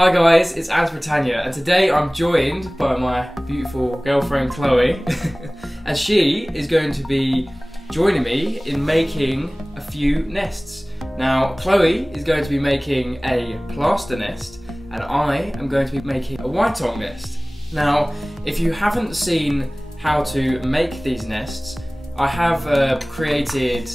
Hi guys, it's Ants Britania, and today I'm joined by my beautiful girlfriend Chloe, and she is going to be joining me in making a few nests. Now, Chloe is going to be making a plaster nest, and I am going to be making a Ytong nest. Now, if you haven't seen how to make these nests, I have uh, created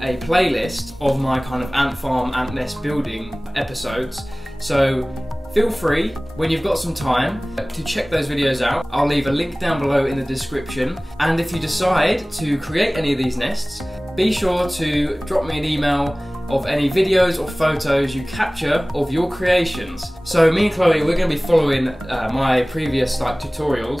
a playlist of my kind of ant farm, ant nest building episodes. So feel free, when you've got some time, to check those videos out. I'll leave a link down below in the description. And if you decide to create any of these nests, be sure to drop me an email of any videos or photos you capture of your creations. So me and Chloe, we're going to be following uh, my previous like tutorials.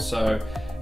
So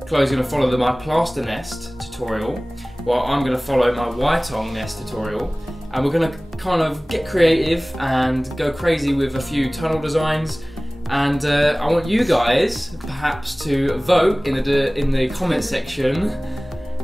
Chloe's going to follow the my plaster nest tutorial, while I'm going to follow my Ytong nest tutorial. And we're going to kind of get creative and go crazy with a few tunnel designs. And uh, I want you guys perhaps to vote in the in the comment section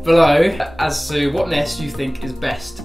below as to what nest you think is best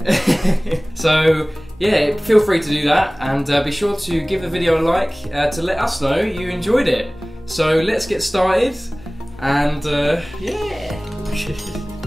so yeah, feel free to do that and uh, be sure to give the video a like uh, to let us know you enjoyed it. So let's get started and uh, yeah.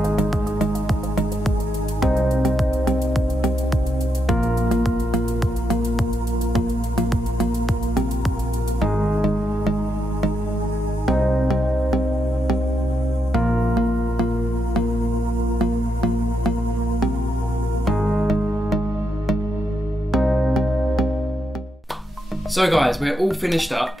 So guys, we're all finished up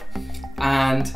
and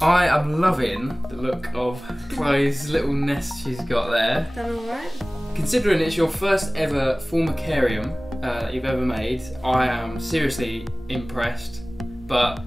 I am loving the look of Chloe's little nest she's got there. Done alright? Considering it's your first ever formicarium uh, that you've ever made, I am seriously impressed. But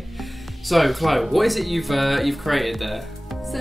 so, Chloe, what is it you've uh, you've created there? So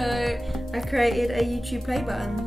I created a YouTube play button.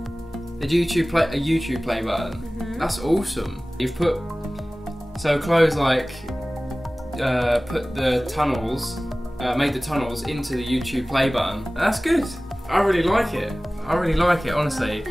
A YouTube play a YouTube play button. Mhm. That's awesome. You've put so Chloe's like uh, put the tunnels, uh, made the tunnels into the YouTube play button. That's good. I really like it. I really like it, honestly.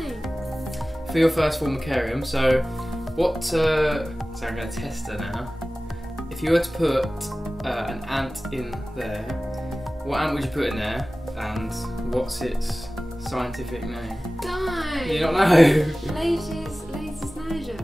For your first form formicarium, so what? Uh, so I'm going to test her now. If you were to put uh, an ant in there, what ant would you put in there, and what's its scientific name? No. You don't know. Lasius Lasius Niger.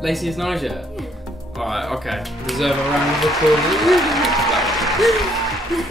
Lasius Niger. Yeah. Alright, okay. Deserve a round of applause.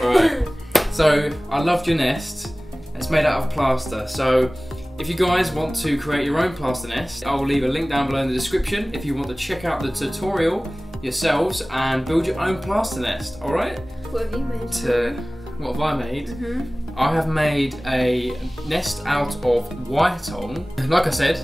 Alright. So, I loved your nest. It's made out of plaster. So, if you guys want to create your own plaster nest, I will leave a link down below in the description if you want to check out the tutorial yourselves and build your own plaster nest. Alright? What have you made? To what have I made? Mhm. I have made a nest out of Ytong. Like I said,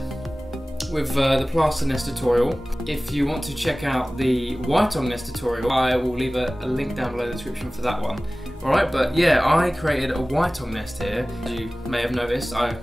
with uh, the plaster nest tutorial. If you want to check out the Ytong nest tutorial, I will leave a, a link down below the description for that one. Alright, but yeah, I created a Ytong nest here. As you may have noticed, I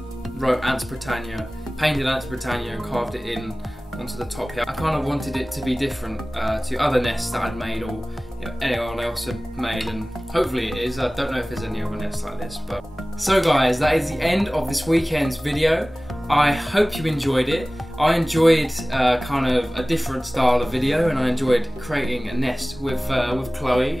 wrote Ants Britania, painted Ants Britania and carved it in onto the top here. I kind of wanted it to be different uh, to other nests that I'd made or you know, anyone else had made and hopefully it is. I don't know if there's any other nests like this but. So guys, that is the end of this weekend's video. I hope you enjoyed it. I enjoyed uh, kind of a different style of video and I enjoyed creating a nest with, uh, with Chloe.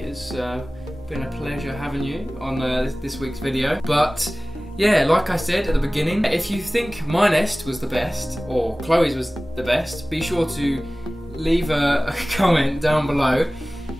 It's uh, been a pleasure having you on uh, this, week's video. But yeah, like I said at the beginning, if you think my nest was the best or Chloe's was the best, be sure to leave a, a comment down below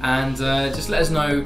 and uh, just let us know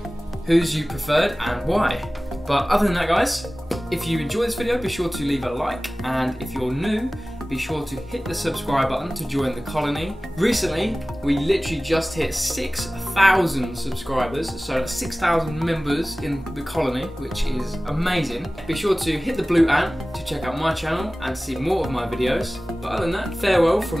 whose you preferred and why. But other than that, guys, if you enjoyed this video, be sure to leave a like, and if you're new, be sure to hit the subscribe button to join the colony. Recently, we literally just hit 6,000 subscribers, so that's 6,000 members in the colony, which is amazing. Be sure to hit the blue ant to check out my channel and see more of my videos. But other than that, farewell from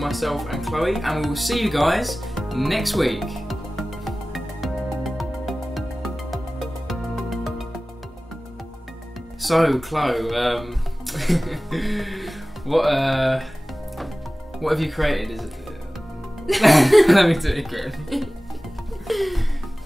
myself and Chloe, and we will see you guys next week. So, Chloe, um, what uh, what have you created? Is it? Let me do it again.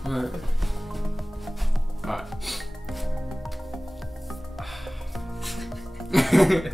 Right. Right.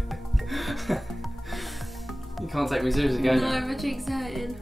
you can't take me seriously, can you? No, I'm excited.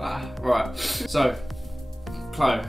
Ah, right. So, Chloe,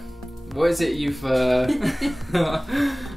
what is it you've? Uh...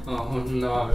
oh no.